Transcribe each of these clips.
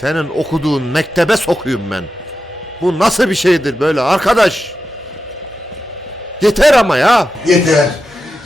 Senin okuduğun mektebe sokuyum ben. Bu nasıl bir şeydir böyle arkadaş? Yeter ama ya. Yeter,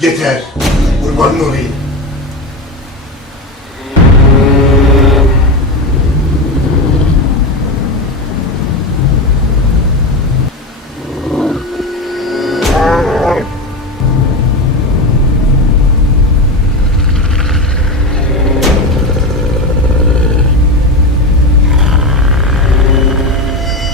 yeter. Kurbanın olayım.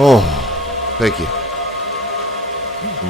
Oh. Peki.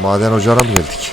Maden ocağına mı geldik?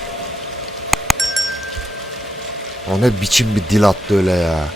O ne biçim bir dil attı öyle ya.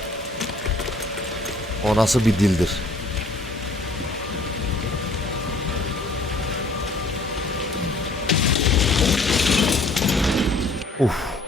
O nasıl bir dildir? Uf.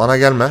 Bana gelme.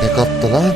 Tek attı lan.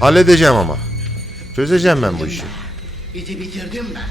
Halledeceğim ama. Çözeceğim ben bu işi. Bizi bitirdim ben.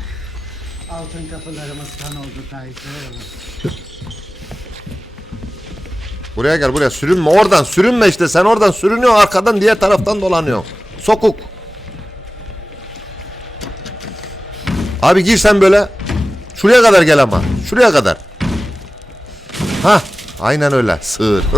Altın kapılarımız kan oldu Tayfun. Buraya gel buraya sürünme oradan sürünme işte sen oradan sürünüyorsun arkadan diğer taraftan dolanıyorsun. Sokuk. Abi gir sen böyle. Şuraya kadar gel ama. Şuraya kadar. Ha, aynen öyle. Sığır.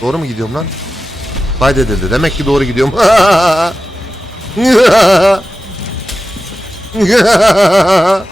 doğru mu gidiyorum lan? Kaydedildi. Demek ki doğru gidiyorum.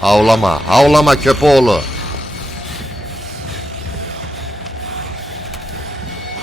Havlama, havlama köpoğlu.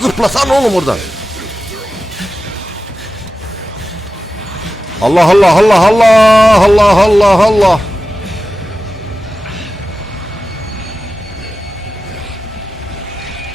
Zıplasana oğlum oradan. Allah Allah Allah Allah Allah Allah Allah.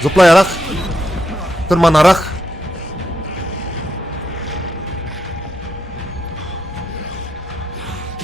Zıplayarak, tırmanarak.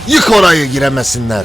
Yık orayı giremesinler.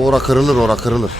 Ora kırılır, ora kırılır.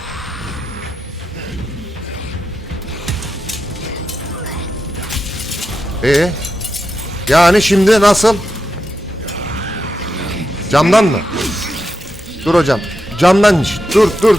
Ee? Yani şimdi nasıl? Camdan mı? Dur hocam. Camdan. Dur dur.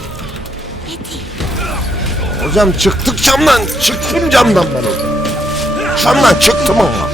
Hocam çıktık camdan. Çıktım camdan ben. Camdan çıktım ama.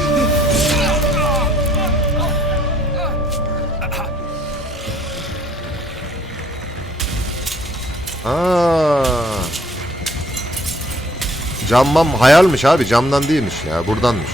Camdan hayalmiş abi camdan değilmiş ya buradanmış.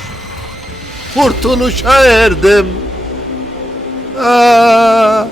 Kurtuluşa erdim. Aa.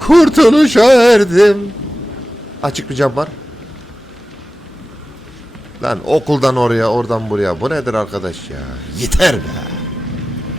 Kurtuluşa erdim. Açık bir cam var. Lan okuldan oraya oradan buraya bu nedir arkadaş ya? Yeter be.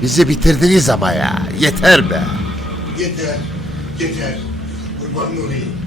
Bizi bitirdiniz ama ya. Yeter be. Yeter, yeter. Kurbanın olayım.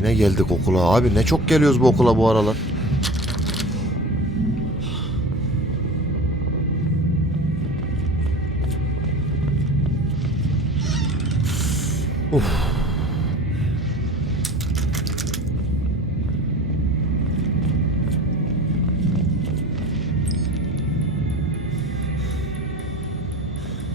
Yine geldik okula abi. Ne çok geliyoruz bu okula bu aralar.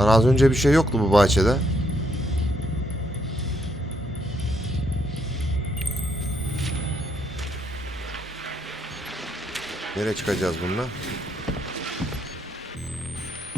Lan az önce bir şey yoktu bu bahçede. Nereye çıkacağız bununla?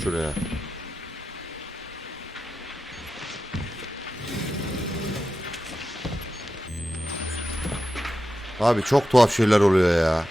Şuraya. Abi çok tuhaf şeyler oluyor ya.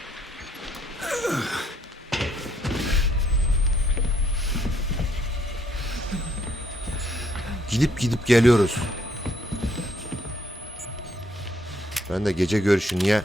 Gidip gidip geliyoruz. Ben de gece görüşü niye?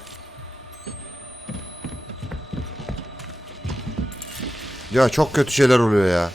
Ya çok kötü şeyler oluyor ya.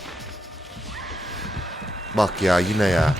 Bak ya yine ya.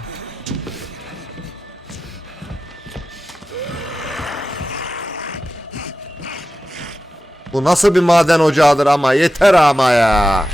Bu nasıl bir maden ocağıdır ama yeter ama ya.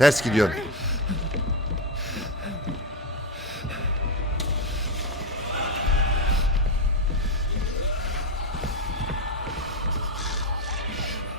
Ters gidiyorum.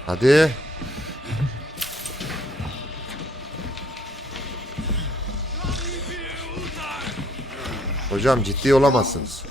Hadi. Hocam ciddi olamazsınız.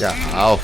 Ya of.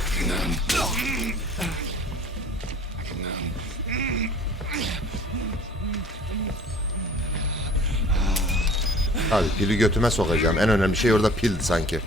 Abi pili götüme sokacağım. En önemli şey orada pildi sanki.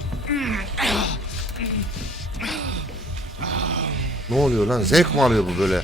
Ne oluyor lan? Zevk mi alıyor bu böyle?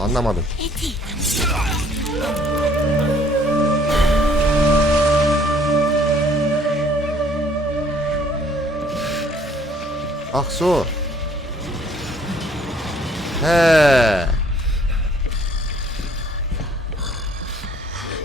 Anlamadım. Aksu. He.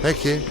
Peki.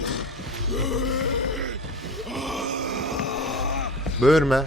Böğürme.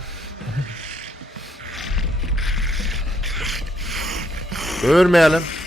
Böğürmeyelim.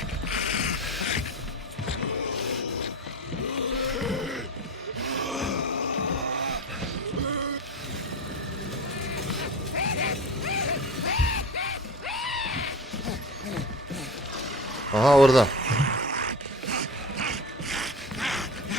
Orada.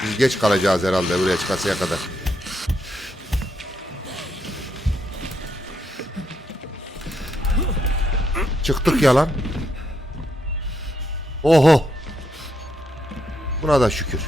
Biz geç kalacağız herhalde buraya çıkasıya kadar. Çıktık ya lan. Oho. Buna da şükür.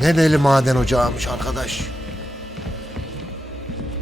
Ne deli maden ocağıymış arkadaş.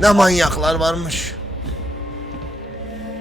Ne manyaklar varmış.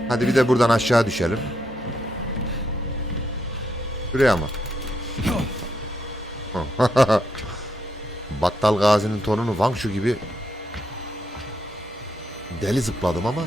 Hadi bir de buradan aşağı düşelim. Şuraya? Battal Gazi'nin torunu Wang Shu gibi deli zıpladım ama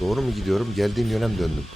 Doğru mu gidiyorum? Geldiğim yöne döndüm?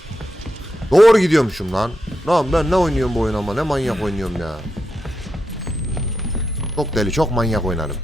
Doğru gidiyormuşum lan. Lan ben ne oynuyorum bu oyun ama ne manyak oynuyorum ya. Çok deli, çok manyak oynarım.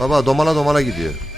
Baba domala domala gidiyor.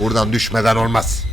Buradan düşmeden olmaz.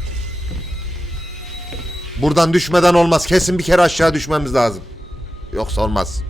Buradan düşmeden olmaz. Kesin bir kere aşağı düşmemiz lazım. Yoksa olmaz.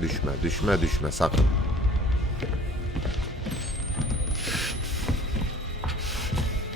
Düşme, düşme, düşme sakın.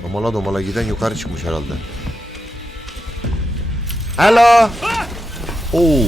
Domala domala giden yukarı çıkmış herhalde. Hello. Oh.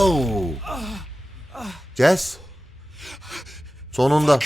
Oh. Jess. Sonunda.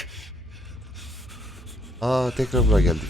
Aa tekrar buraya geldik.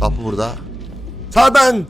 Kapı burada. Sağdan.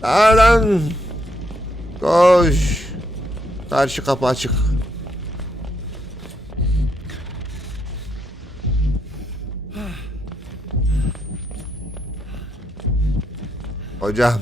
Sağdan. Koş. Karşı kapı açık. Hocam.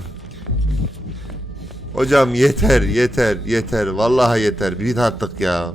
Hocam yeter yeter yeter. Vallahi yeter. Bit artık ya.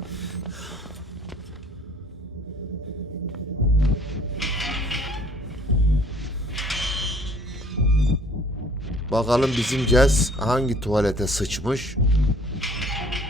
Bakalım bizim Jazz hangi tuvalete sıçmış.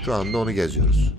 Şu anda onu geziyoruz.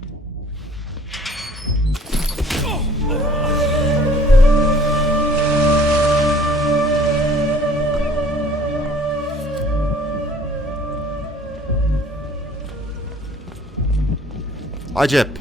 Acep.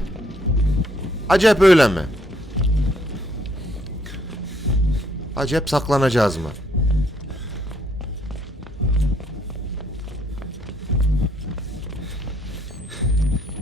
Acep öyle mi? Acep saklanacağız mı?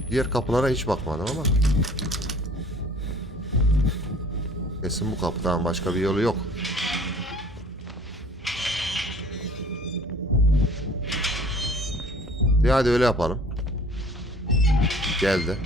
Diğer kapılara hiç bakmadım ama. Kesin bu kapıdan başka bir yolu yok. Ya hadi öyle yapalım. Geldi.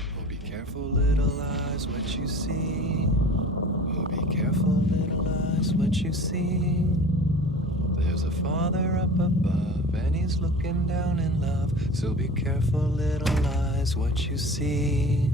Looking down in love. So be careful, little eyes, what you see.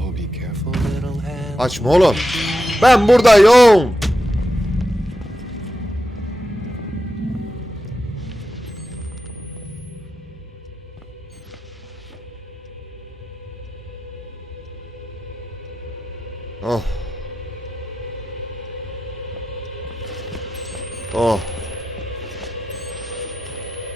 Oh, be careful, little hands. Açma oğlum. Ben buradayım.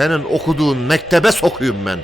Senin okuduğun mektebe sokuyum ben.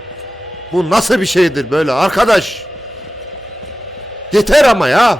Bu nasıl bir şeydir böyle arkadaş? Yeter ama ya.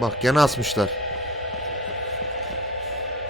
Bak gene asmışlar.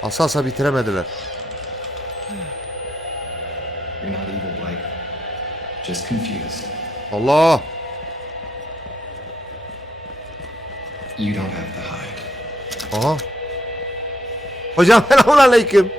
Asa asa bitiremediler. Just confused. Allah! You don't have to hide. Aha. Hocam selamünaleyküm.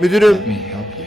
Müdürüm, Let me help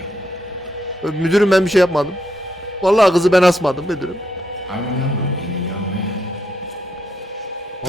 you. müdürüm ben bir şey yapmadım. Vallahi kızı ben asmadım müdürüm. I remember being a young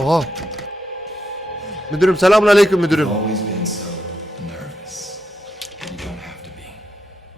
man. Aha. Müdürüm selamünaleyküm müdürüm. Always been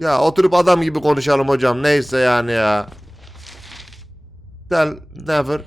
Ya oturup adam gibi konuşalım hocam. Neyse yani ya. Tell never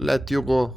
let you go.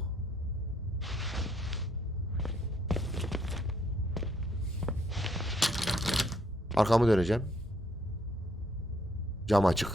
Arkamı döneceğim. Cam açık.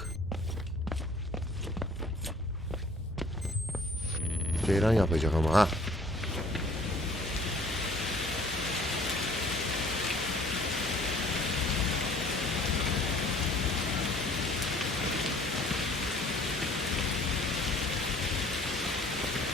Ceyran yapacak ama ha.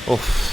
Of.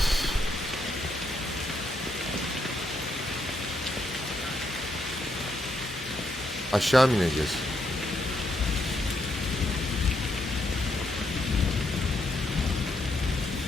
Aşağı mı ineceğiz?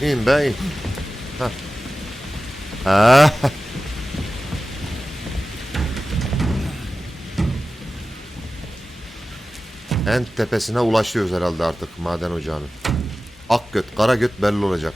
İn be in. Ha. Ha. En tepesine ulaşıyoruz herhalde artık maden ocağının. Ak göt, kara göt belli olacak.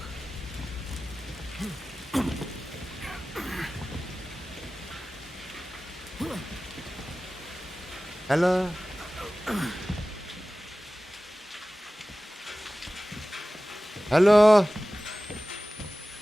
Hello. Hello.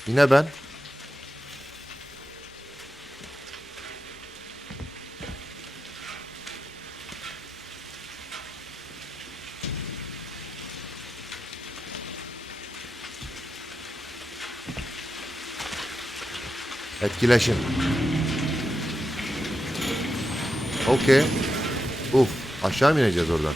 Yine ben. Etkileşim. Okey. Uf. Aşağı mı ineceğiz oradan?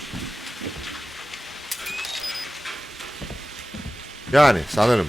Yani sanırım.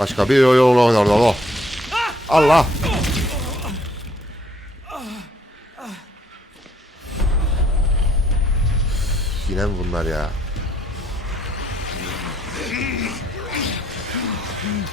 Başka bir yol yol orada o. Allah. Yine mi bunlar ya?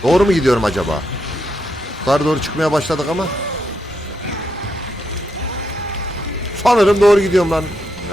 Doğru mu gidiyorum acaba? Yukarı doğru çıkmaya başladık ama. Sanırım doğru gidiyorum lan.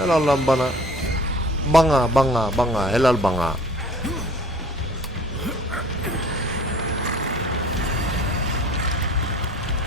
Helal lan bana. Bana bana bana helal bana.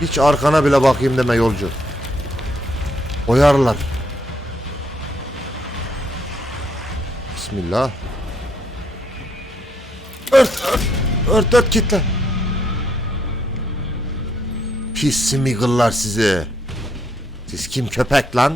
Hiç arkana bile bakayım deme yolcu. Oyarlar. Bismillah. Ört ört. Ört ört kitle. Pis simigıllar sizi. Siz kim köpek lan?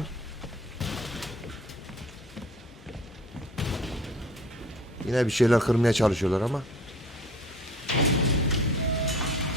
Yine bir şeyler kırmaya çalışıyorlar ama.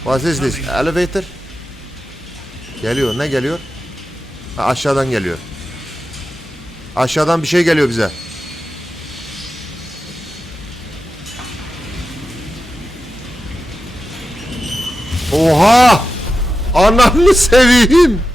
What is this? Elevator? Geliyor. Ne geliyor? Ha, aşağıdan geliyor. Aşağıdan bir şey geliyor bize. Oha! Ananı seveyim.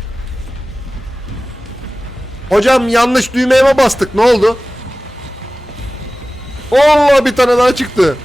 Hocam yanlış düğmeye mi bastık? Ne oldu? Allah bir tane daha çıktı.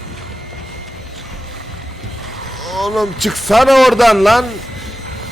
Oğlum çıksana oradan lan.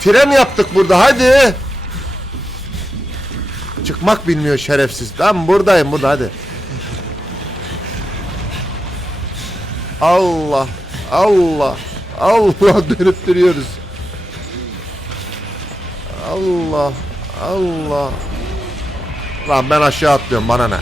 Tren yaptık burada hadi. Çıkmak bilmiyor şerefsiz. Ben buradayım burada hadi. Allah Allah Allah dönüp duruyoruz. Allah Allah. Lan ben aşağı atlıyorum bana ne?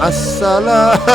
Assalam.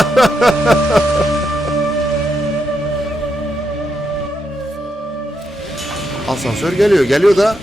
Asansör geliyor. Geliyor da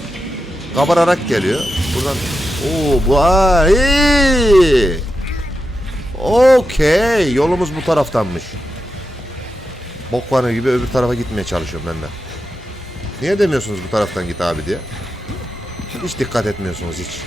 kabararak geliyor. Buradan Oo bu ay. Okey. Yolumuz bu taraftanmış. Bok vanı gibi öbür tarafa gitmeye çalışıyorum ben de. Niye demiyorsunuz bu taraftan git abi diye? Hiç dikkat etmiyorsunuz hiç.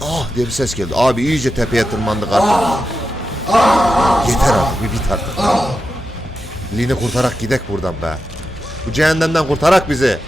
Ah diye bir ses geldi. Abi iyice tepeye tırmandık artık. Yeter abi bir bit artık. Lini kurtarak gidek buradan be. Bu cehennemden kurtarak bizi.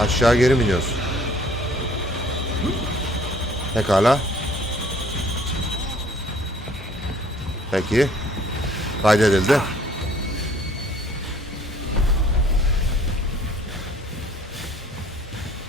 Aşağı geri mi iniyoruz? Pekala. Peki. Kaydedildi.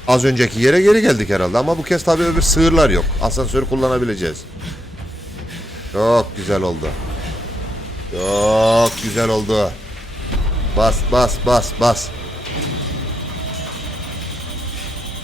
Az önceki yere geri geldik herhalde ama bu kez tabii öbür sığırlar yok. Asansörü kullanabileceğiz. Çok güzel oldu. Çok güzel oldu. Bas bas bas bas.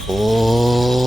Oh.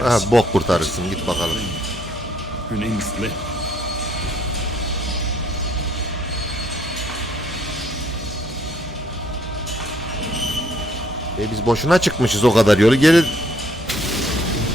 Ha, bok kurtarırsın git bakalım. E biz boşuna çıkmışız o kadar yolu geri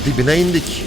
dibine indik.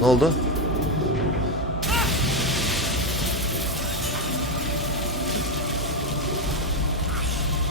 Ne oldu?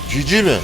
Cici mi?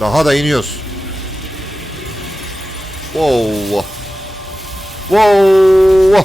Daha da iniyoruz. Wow. Wow.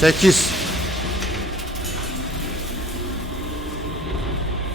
8.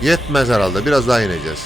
Yetmez herhalde. Biraz daha ineceğiz.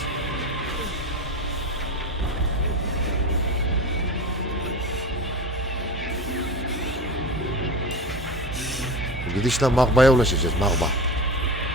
Gidişle Magba'ya ulaşacağız. Magba.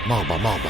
Magba, Magba.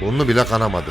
Burnu bile kanamadı.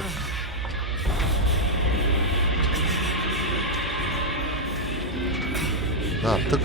Ne yaptık?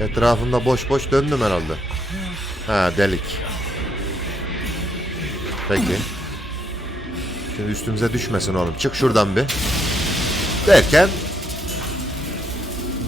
Etrafında boş boş döndüm herhalde. Ha delik. Peki. Şimdi üstümüze düşmesin oğlum. Çık şuradan bir. Derken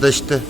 düştü.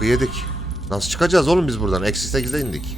Boku yedik. Nasıl çıkacağız oğlum biz buradan? Eksi 8'de indik.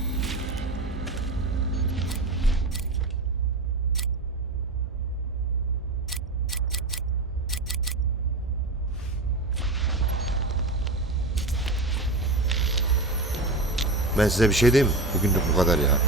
Ben size bir şey diyeyim mi? Bugünlük bu kadar ya.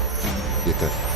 Yeter.